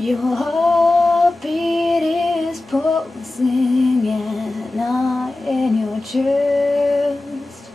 Your heartbeat is pulsing and not in your chest.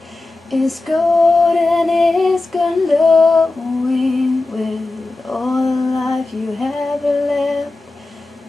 It's golden, it's glowing with all the life you have left.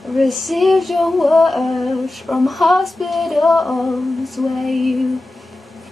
Received your words from hospitals where you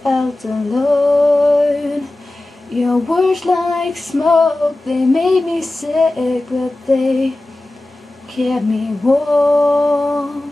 felt alone. Your words like smoke, they made me sick, but they kept me warm.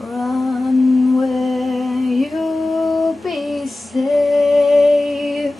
Run where you'll be safe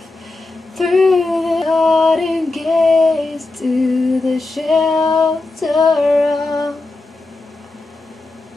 through the garden gates to the shelter of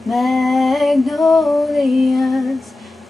magnolias.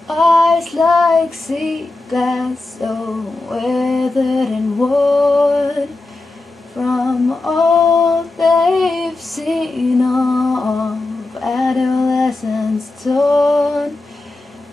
Eyes like sea glass, so oh, weathered and worn from all seen of adolescence torn.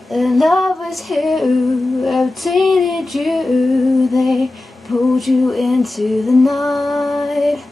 The lovers who obtained you, they pulled you into the night.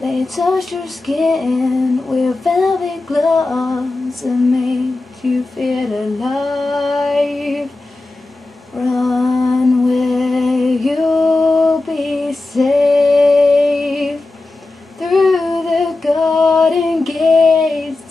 They touched your skin with velvet gloves and made you feel alive.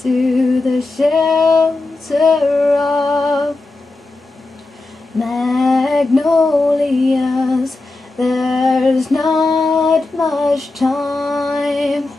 To the shelter of magnolias. There's not much time.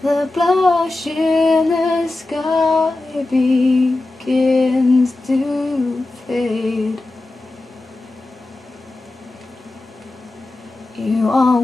The blush in the sky begins to fade. You are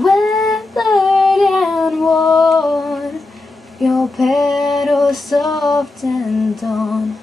petals soft and torn.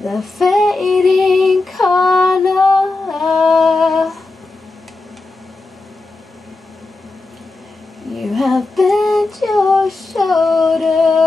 The fading color. You have bent your shoulders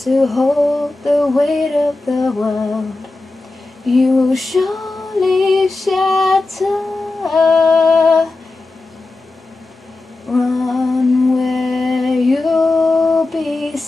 to hold the weight of the world. You will surely shatter.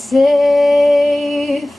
Safe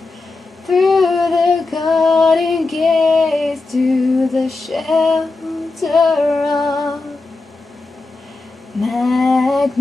through the garden gates to the shelter of magnolias.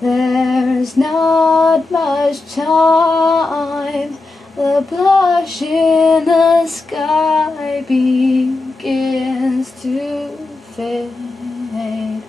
There's not much time. The blush in the sky begins to fade.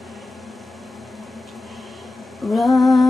Run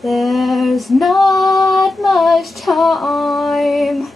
There's not much time.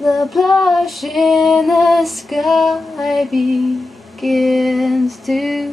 The blush in the sky begins to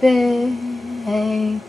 fade.